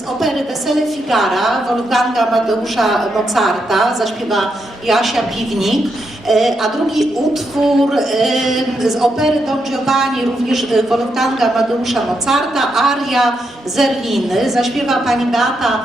z opery Wesele Figara Wolfganga Amadeusza Mozarta zaśpiewa Jasia Piwnik, e, a drugi utwór e, z opery Don Giovanni, również e, Wolfganga Amadeusza Mozarta, aria Zerliny, zaśpiewa pani Beata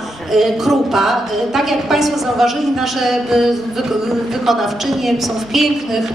Krupa. Tak jak Państwo zauważyli, nasze wyko- wykonawczynie są w pięknych,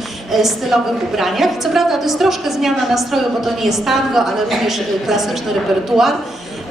stylowych ubraniach. Co prawda to jest troszkę zmiana nastroju, bo to nie jest tango, ale również klasyczny repertuar.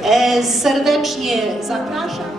E, Serdecznie zapraszam.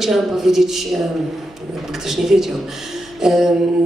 Chciałam powiedzieć, jakby ktoś nie wiedział,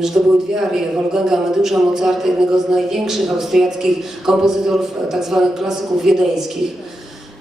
że to były dwie arie Wolfganga Amadeusza Mozarta, jednego z największych austriackich kompozytorów e, tak zwanych klasyków wiedeńskich.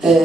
E,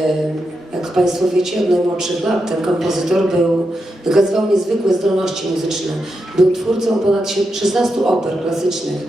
Jak Państwo wiecie, od najmłodszych lat ten kompozytor był, wykazywał niezwykłe zdolności muzyczne. Był twórcą ponad sie- 16 oper klasycznych.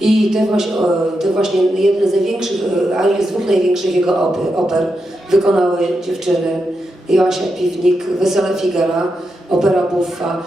I te właśnie, te właśnie jedne z największych, e, a z dwóch największych jego oper wykonały dziewczyny. Joasia Piwnik, Wesele Figara, opera Buffa,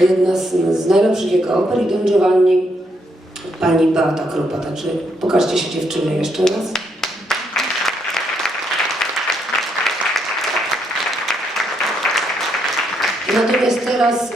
jedna z, z najlepszych jego oper i Don Giovanni, pani Beata Krupa. Także pokażcie się dziewczyny jeszcze raz. Natomiast teraz e,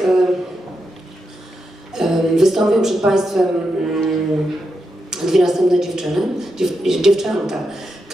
e, wystąpią przed Państwem mm, dwie następne dziewczyny, dziew, dziewczęta,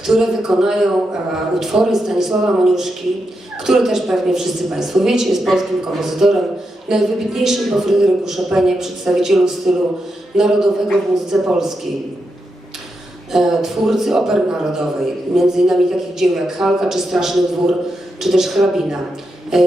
które wykonają e, utwory Stanisława Moniuszki, który też pewnie wszyscy Państwo wiecie, jest polskim kompozytorem, najwybitniejszym po Fryderyku Chopinie, przedstawicielu stylu narodowego w muzyce polskiej e, twórcy oper narodowej, między innymi takich dzieł jak Halka, czy Straszny Dwór, czy też Hrabina. E,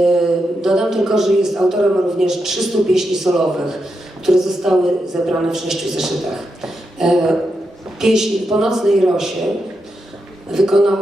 Dodam tylko, że jest autorem również 300 pieśni solowych, które zostały zebrane w sześciu zeszytach. Pieśń Po nocnej rosie wykona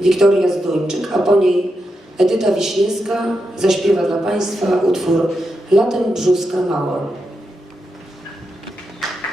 Wiktoria Zduńczyk, a po niej Edyta Wiśniewska zaśpiewa dla Państwa utwór Latem brzuska mała.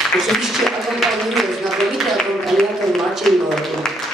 Oczywiście akompaniuje znakomity akompaniator Maciej Mordo.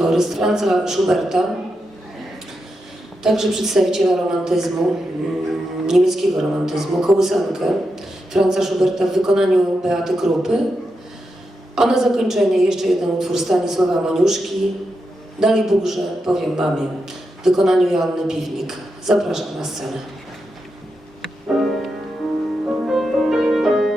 Utwory z Franza Schuberta, także przedstawiciela romantyzmu, mm, niemieckiego romantyzmu, kołysankę Franza Schuberta w wykonaniu Beaty Krupy, a na zakończenie jeszcze jeden utwór Stanisława Moniuszki, Dali Bóg, że powiem mamie, w wykonaniu Joanny Piwnik. Zapraszam na scenę.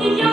you.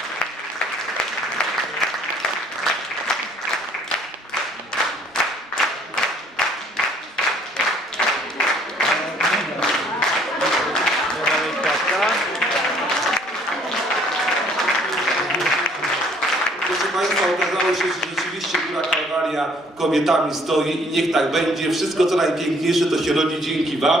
Kobietami stoi i niech tak będzie. Wszystko co najpiękniejsze to się rodzi dzięki Wam.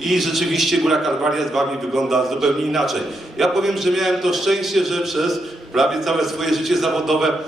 I rzeczywiście Góra Kalwaria z Wami wygląda zupełnie inaczej. Ja powiem, że miałem to szczęście, że przez prawie całe swoje życie zawodowe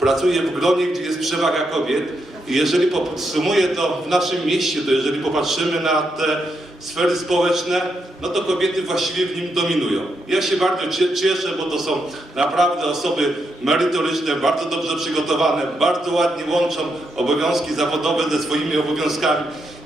pracuję w gronie, gdzie jest przewaga kobiet. I jeżeli podsumuję to w naszym mieście, to jeżeli popatrzymy na te sfery społeczne, no to kobiety właściwie w nim dominują. Ja się bardzo cie- cieszę, bo to są naprawdę osoby merytoryczne, bardzo dobrze przygotowane, bardzo ładnie łączą obowiązki zawodowe ze swoimi obowiązkami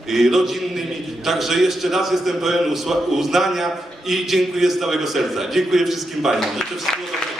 y, rodzinnymi. Także jeszcze raz jestem pełen uznania i dziękuję z całego serca. Dziękuję wszystkim Paniom. Życzę wszystkiego dobrego.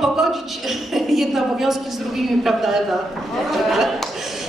Pogodzić jedne obowiązki z drugimi, prawda Ewa?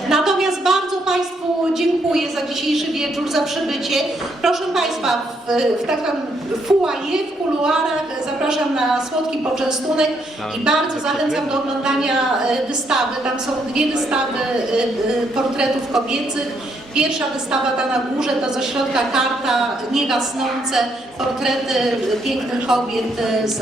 Natomiast bardzo Państwu dziękuję za dzisiejszy wieczór, za przybycie. Proszę Państwa, w, w tak zwanym foyer, w kuluarach zapraszam na słodki poczęstunek i bardzo zachęcam do oglądania e, wystawy. Tam są dwie wystawy e, e, portretów kobiecych. Pierwsza wystawa ta na górze to z ośrodka Karta Niegasnące portrety pięknych kobiet z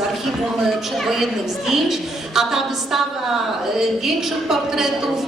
archiwum przedwojennych zdjęć, a ta wystawa e, większych portretów,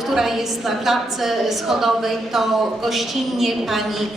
która jest na klatce schodowej to gościnnie pani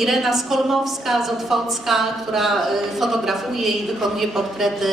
Irena Skolmowska z Otwocka, która e, fotografuje i wykonuje portrety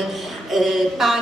e, pań.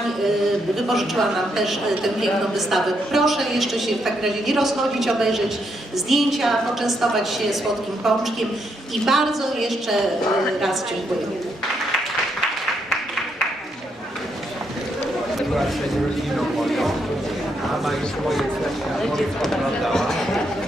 e, Wypożyczyła nam też e, tę piękną wystawę. Proszę jeszcze się w takim razie nie rozchodzić, obejrzeć zdjęcia, poczęstować się słodkim pączkiem i bardzo jeszcze e, raz dziękuję. Ona była przed rodziną moją, mama już moje też oglądała.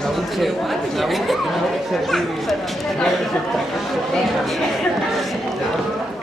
Nauczę, nauczę, nauczę, miałem się tak, co prawda,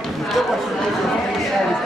I to właśnie to jest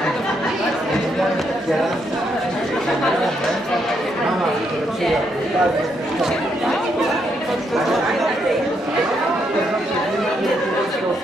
Mama wróciła, bardzo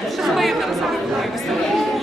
Wszystko jedno, samo moje wystąpienie.